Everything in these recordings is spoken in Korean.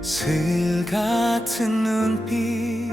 이슬 같은 눈빛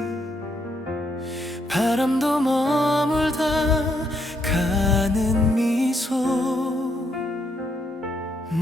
바람도 머물다 가는 미소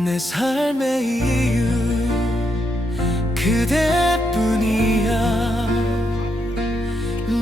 내 삶의 이유 그대뿐이야.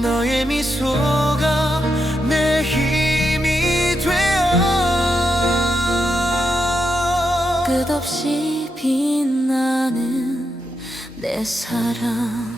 너의 미소 빛나는 내 사랑.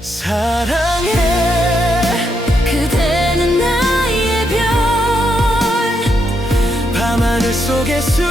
사랑해. 그대는 나의 별. 밤하늘 속에 숨은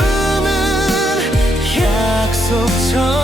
약속처럼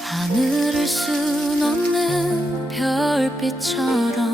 하늘을 수놓는 별빛처럼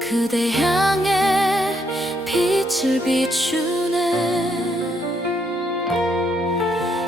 그대 향해 빛을 비추네.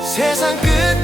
세상 끝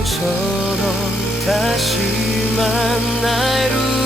운명처럼 다시 만날 우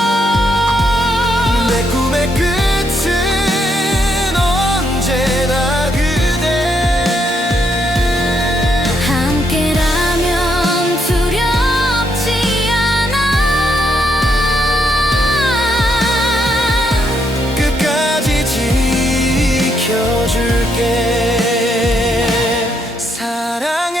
사랑해.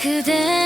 그대